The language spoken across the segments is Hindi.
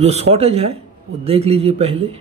जो शॉर्टेज है, वो देख लीजिए पहले।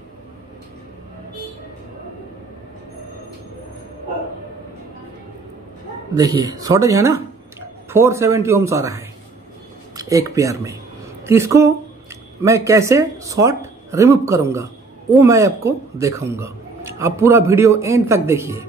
देखिए शॉर्टेज है ना? 470 सेवेंटी ओम्स आ रहा है, एक पेयर में। तो इसको मैं कैसे शॉर्ट रिमूव करूँगा, वो मैं आपको दिखाऊँगा। आप पूरा वीडियो एंड तक देखिए।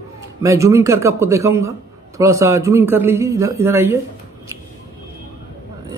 मैं जूमिंग करके आपको दिखाऊँगा। थोड़ा सा जूमिंग कर लीजिए, इधर इधर आइए।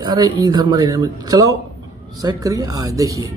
अरे, इधर मरे चलाओ। सेट करिए। आ, देखिए।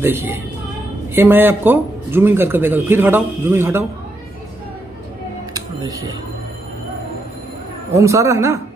देखिए। ये मैं आपको जूमिंग करके देखा। फिर हटाओ। जूमिंग हटाओ। देखिए। ओम सारा है ना?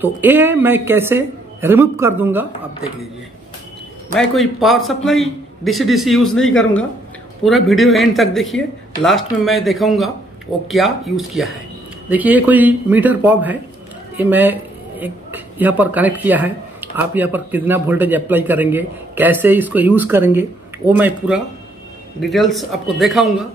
तो ये मैं कैसे रिमूव कर दूँगा, आप देख लीजिए। मैं कोई power supply DC DC use नहीं करूँगा। पूरा वीडियो एंड तक देखिए। लास्ट में मैं दिखाऊँगा वो क्या यूज़ किया है। देखिए, ये कोई मीटर पॉप है। ये मैं एक यहाँ पर कनेक्ट किया है। आप यहाँ पर कितना वोल्टेज अप्लाई करेंगे, कैसे इसको यूज़ करेंगे, वो मैं पूरा डिटेल्स आपको दिखाऊँगा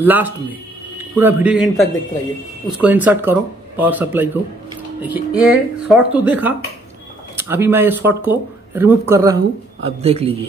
लास्ट में। पूरा वीडियो एंड तक देखते रहिए। उसको इंसर्ट करो पावर सप्लाई को। देखिए, ये शॉर्ट तो देखा, अभी मैं ये शॉर्ट को रिमूव कर रहा हूँ, आप देख लीजिए।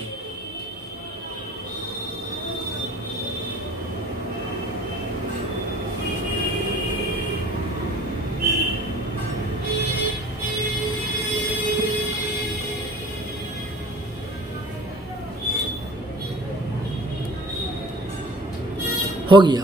हो गया।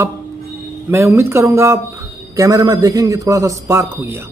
आप, मैं उम्मीद करूँगा आप कैमरे में देखेंगे, थोड़ा सा स्पार्क हो गया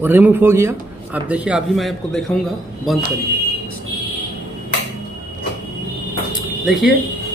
और रिमूव हो गया। आप देखिए, अभी मैं आपको दिखाऊँगा, बंद करिए। देखिए,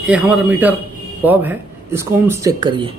ये हमारा मीटर पॉब है, इसको हम चेक करिए।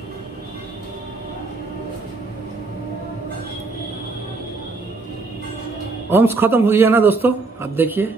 ओम्स खत्म हो गया ना दोस्तों? आप देखिए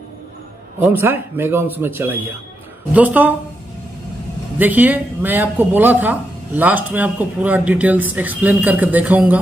ओम्स है मेगा ओम्स में चला गया। दोस्तों देखिए, मैं आपको बोला था लास्ट में आपको पूरा डिटेल्स एक्सप्लेन करके देखाऊँगा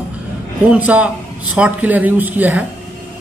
कौन सा शॉर्ट किलर यूज़ किया है।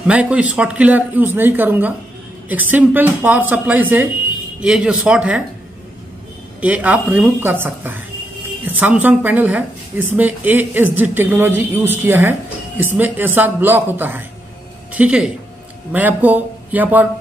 मैं कोई शॉर्ट किलर यूज़ नहीं करूँगा। एक सिंपल पावर सप्लाई से ये जो शॉर्ट है, ये आप रिमूव कर सकता है। सैमसंग पैनल है, इसमें A S D technology use किया है, इसमें एस आर ब्लॉक होता है। ठीक है, मैं आपको यहाँ पर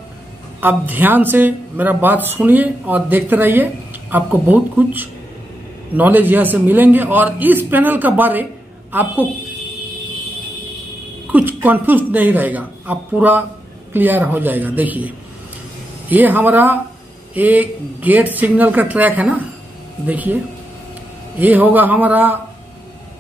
आप ध्यान से मेरा बात सुनिए और देखते रहिए। आपको बहुत कुछ नॉलेज यहाँ से मिलेंगे और इस पैनल का बारे आपको कुछ कंफ्यूज नहीं रहेगा। आप पूरा क्लियर हो जाएगा। देखिए, ये हमारा ये गेट सिग्नल का ट्रैक है ना? देखिए, ये होगा हमारा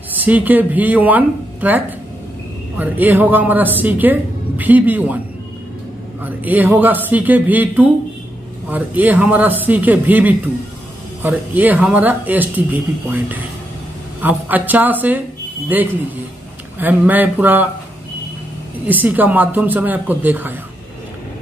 सी के वी वन ट्रैक और ये होगा हमारा सी के वी बी वन और ये होगा सी के वी टू और ये हमारा सी के वी बी टू और ये हमारा S T V P point है। आप अच्छा से देख लीजिए। मैं पूरा इसी का माध्यम से मैं आपको दिखाया।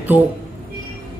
तो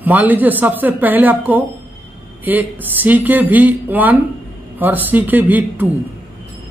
मान लीजिए सबसे पहले आपको ये सी के भी वन और सी के भी टू।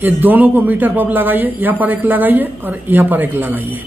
ये दोनों को मीटर पर लगाइए, यहाँ पर एक लगाइए और यहाँ पर एक लगाइए।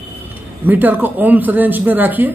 मीटर को ओम्स रेंज में रखिए।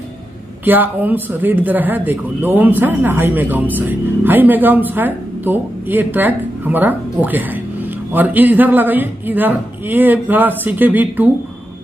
क्या ओम्स रीड दे रहा है? देखो, लो ओम्स है ना हाई मेगा ओम्स है। हाई मेगा ओम्स है तो ये ट्रैक हमारा ओके है। और इधर लगाइए, इधर ये सी के भी टू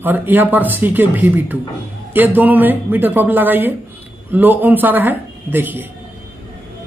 और यहाँ पर सी के भी बी टू ये दोनों में मीटर पब लगाइए। लो ओम्स आ रहा है, देखिए।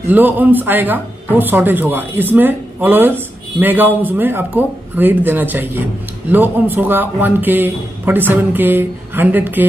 लो ओम्स आएगा तो शॉर्टेज होगा। इसमें ऑलवेज मेगा ओम्स में आपको रेट देना चाहिए। लो ओम्स होगा one K forty seven K hundred K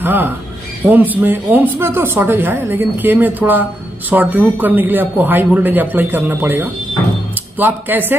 हाँ ओम्स में ओम्स में तो शॉर्टेज है, लेकिन के में थोड़ा शॉर्ट रिमूव करने के लिए आपको हाई वोल्टेज अप्लाई करना पड़ेगा। तो आप कैसे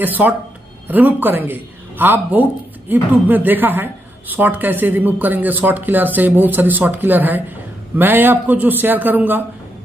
ये शॉर्ट रिमूव करेंगे? आप बहुत यूट्यूब में देखा है, शॉर्ट कैसे रिमूव करेंगे? शॉर्ट किलर से बहुत सारी शॉर्ट किलर है। मैं आपको जो शेयर करूँगा,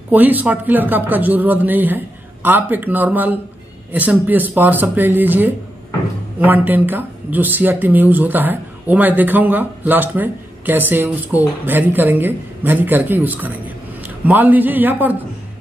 कोई शॉर्ट किलर का आपका ज़रूरत नहीं है। आप एक normal S M P S power supply लीजिए वन टेन का, जो सीआरटी में यूज़ होता है। वो मैं दिखाऊँगा लास्ट में कैसे उसको वेरी करेंगे वेरी करके यूज़ करेंगे। मान लीजिए यहाँ पर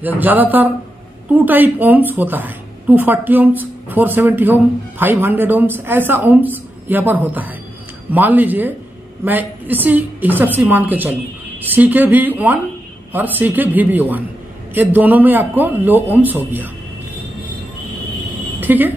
ज़्यादातर टू टाइप ओम्स होता है। Two forty ohms four seventy ohm five hundred ohms ऐसा ओम्स यहाँ पर होता है। मान लीजिए, मैं इसी हिसाब से मान के चलू। सी के भी वन और सी के भी भी वन ये दोनों में आपको लो ओम्स हो गया। ठीक है?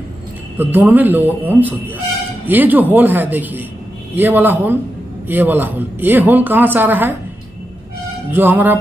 तो दोनों में लो ओम्स हो गया। ये जो होल है, देखिए, ये वाला होल ये वाला होल ये होल कहाँ से आ रहा है? जो हमारा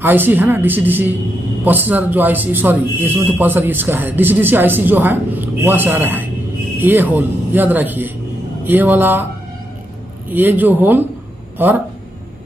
आईसी है ना? डीसी डीसी प्रोसेसर जो आईसी सॉरी इसमें तो प्रोसेसर इसका है। डीसी डीसी आईसी जो है, वह से आ रहा है। ये होल याद रखिए। ये वाला ये जो होल और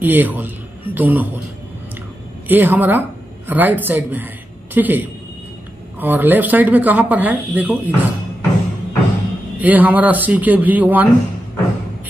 ये होल दोनों होल ये हमारा राइट साइड में है, ठीक है? और लेफ़्ट साइड में कहाँ पर है? देखो, इधर। ये हमारा सी के भी वन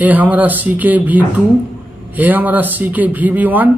ये हमारा सी के भी टू ये हमारा सी के भी वी वन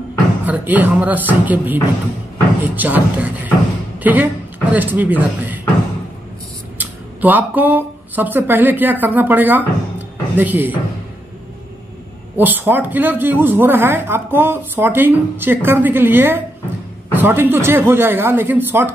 और ये हमारा सी के भी वी टू। ये चार ट्रैक है। ठीक है? और रेस्ट भी इधर पे है। तो आपको सबसे पहले क्या करना पड़ेगा? देखिए, वो शॉर्ट किलर जो यूज़ हो रहा है, आपको शॉर्टिंग चेक करने के लिए शॉर्टिंग तो चेक हो जाएगा, लेकिन शॉर्ट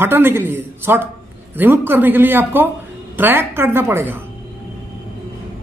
हटाने के लिए शॉर्ट रिमूव करने के लिए आपको ट्रैक करना पड़ेगा।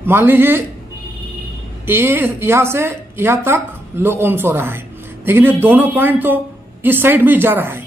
मान लीजिए, ए यहाँ से यहाँ तक लो ओम्स हो रहा है। लेकिन ये दोनों पॉइंट तो इस साइड में ही जा रहा है।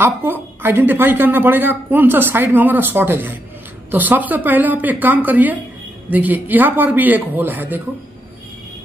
आपको आइडेंटिफाई करना पड़ेगा कौन सा साइड में हमारा शॉर्टेज है। तो सबसे पहले आप एक काम करिए, देखिए, यहाँ पर भी एक होल है, देखो।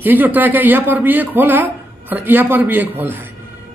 ये जो ट्रैक है, यहाँ पर भी एक होल है और यहाँ पर भी एक होल है।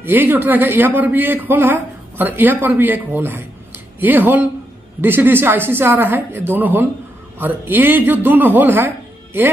ये जो ट्रैक है, यहाँ पर भी एक होल है और यहाँ पर भी एक होल है। ये होल डीसी डीसी आईसी से आ रहा है, ये दोनों होल और ये जो दोनों होल है, ये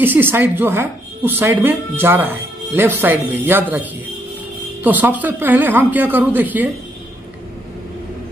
इसी साइड जो है, उस साइड में जा रहा है। लेफ़्ट साइड में, याद रखिए। तो सबसे पहले हम क्या करूँ, देखिए।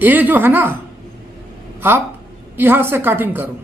ये जो है ना, आप यहाँ से काटिंग करो।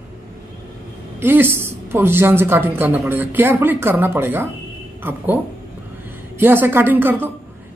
इस पोजीशन से काटिंग करना पड़ेगा। केयरफुली करना पड़ेगा आपको। यहाँ से काटिंग कर दो।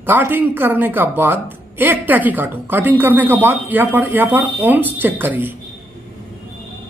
काटिंग करने का बाद एक टैकी काटो। काटिंग करने के बाद यहाँ पर यहाँ पर ओम्स चेक करिए।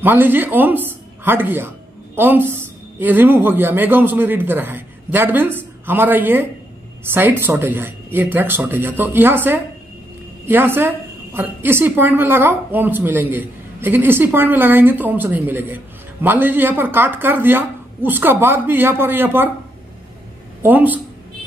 मान लीजिए ओम्स हट गया। ओम्स रिमूव हो गया। मेगा ओम्स में रीड दे रहा है। दैट मीन्स हमारा ये साइड शॉर्टेज है, ये ट्रैक शॉर्टेज है। तो यहाँ से यहाँ से, और इसी पॉइंट में लगाओ ओम्स मिलेंगे। लेकिन इसी पॉइंट में लगाएँगे तो ओम्स नहीं मिलेंगे। मान लीजिए यहाँ पर काट कर दिया, उसका बाद भी यहाँ पर यहाँ पर ओम्स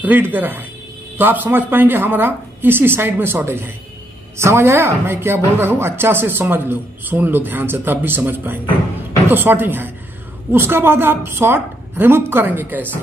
रीड दे रहा है। तो आप समझ पाएँगे हमारा इसी साइड में शॉर्टेज है। समझ आया? मैं क्या बोल रहा हूँ? अच्छा से समझ लो, सुन लो ध्यान से, तब भी समझ पाएँगे। तो शॉर्टिंग है। उसका बाद आप शॉर्ट रिमूव करेंगे कैसे?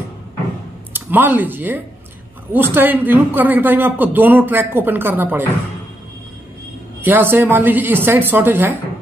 मान लीजिए, उस टाइम रिमूव करने के टाइम आपको दोनों ट्रैक को ओपन करना पड़ेगा। यहाँ से मान लीजिए, इस साइड शॉर्टेज है।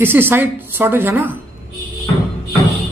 इसी साइड शॉर्टेज है ना?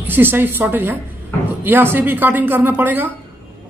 इसी साइड शॉर्टेज है। तो यहाँ से भी काटिंग करना पड़ेगा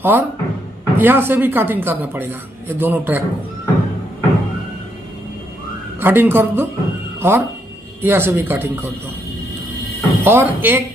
और यहाँ से भी काटिंग करना पड़ेगा, ये दोनों ट्रैक को। काटिंग कर दो और यहाँ से भी काटिंग कर दो। और एक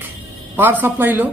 पावर सप्लाई लो।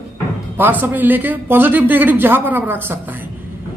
पावर सप्लाई लेके पॉजिटिव नेगेटिव जहाँ पर आप रख सकता है।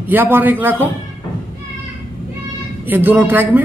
यहाँ पर एक रखो। ये दोनों ट्रैक में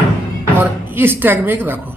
और इस ट्रैक में एक रखो।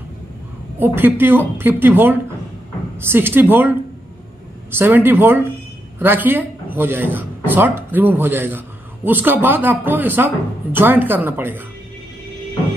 वो 50 50 वोल्ट 60 वोल्ट 70 वोल्ट रखिए, हो जाएगा। शॉर्ट रिमूव हो जाएगा। उसका बाद आपको ये सब ज्वाइंट करना पड़ेगा।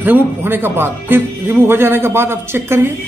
रिमूव होने के बाद, फिर रिमूव हो जाने के बाद आप चेक करिए।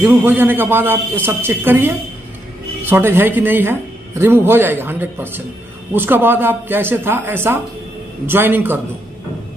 रिमूव हो जाने के बाद आप ये सब चेक करिए। शॉर्टेज है कि नहीं है? रिमूव हो जाएगा, हंड्रेड परसेंट। उसका बाद आप कैसे था, ऐसा ज्वाइनिंग कर दो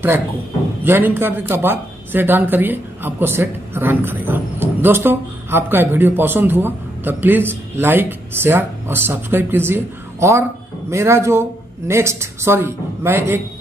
ट्रैक को। ज्वाइनिंग करने के बाद सेट ऑन करिए, आपको सेट रन करेगा। दोस्तों, आपका वीडियो पसंद हुआ तो प्लीज़ लाइक शेयर और सब्सक्राइब कीजिए। और मेरा जो नेक्स्ट सॉरी मैं एक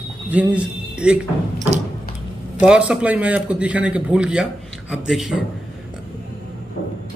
एक पावर सप्लाई मैं आपको दिखाने के भूल गया। आप देखिए,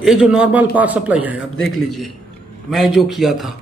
ये जो नॉर्मल पावर सप्लाई है, आप देख लीजिए, मैं जो किया था।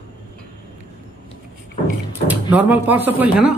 नॉर्मल पावर सप्लाई है ना?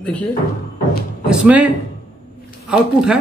देखिए, इसमें आउटपुट है।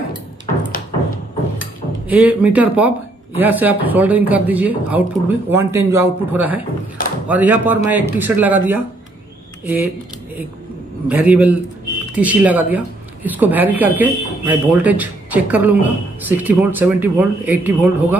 ए मीटर पॉप यहाँ से आप सोल्डरिंग कर दीजिए आउटपुट में। वन टेन जो आउटपुट हो रहा है। और यहाँ पर मैं एक टी शर्ट लगा दिया। ए एक वेरिएबल टीसी लगा दिया। इसको वेरी करके मैं वोल्टेज चेक कर लूँगा। 60 वोल्ट 70 वोल्ट 80 वोल्ट होगा।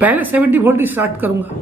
पहले 70 वोल्ट ही स्टार्ट करूँगा।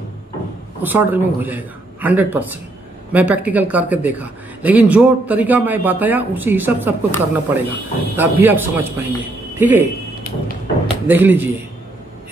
वो शॉर्ट रिमूव हो जाएगा। 100 परसेंट मैं प्रैक्टिकल करके देखा। लेकिन जो तरीका मैं बताया, उसी हिसाब से आपको करना पड़ेगा। तब भी आप समझ पाएँगे। ठीक है? देख लीजिए।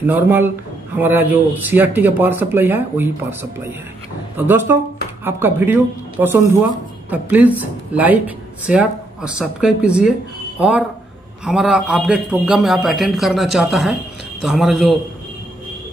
नॉर्मल हमारा जो सीआरटी का पावर सप्लाई है, वही पावर सप्लाई है। तो दोस्तों, आपका वीडियो पसंद हुआ तो प्लीज़ लाइक शेयर और सब्सक्राइब कीजिए। और हमारा अपडेट प्रोग्राम में आप अटेंड करना चाहता है तो हमारा जो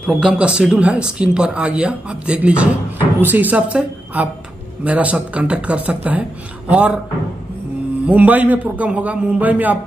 प्रोग्राम का शेड्यूल है स्क्रीन पर आ गया। आप देख लीजिए। उसी हिसाब से आप मेरा साथ कांटेक्ट कर सकता है। और मुंबई में प्रोग्राम होगा। मुंबई में आप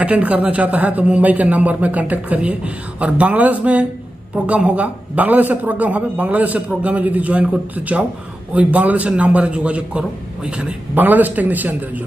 अटेंड करना चाहता है तो मुंबई के नंबर में कांटेक्ट करिए। और बांग्लादेश में प्रोग्राम होगा। बांग्लादेश से प्रोग्राम हो बांग्लादेश से प्रोग्राम में यदि ज्वाइन करते चाओ वही बांग्लादेश नंबर जोाजोग करो। वहीने बांग्लादेश टेक्नीशियन जो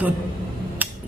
तो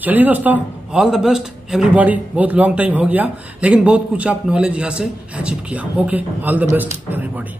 चलिए दोस्तों ऑल द बेस्ट एवरीबॉडी बहुत लॉन्ग टाइम हो गया, लेकिन बहुत कुछ आप नॉलेज यहाँ से अचीव किया। Okay all the best everybody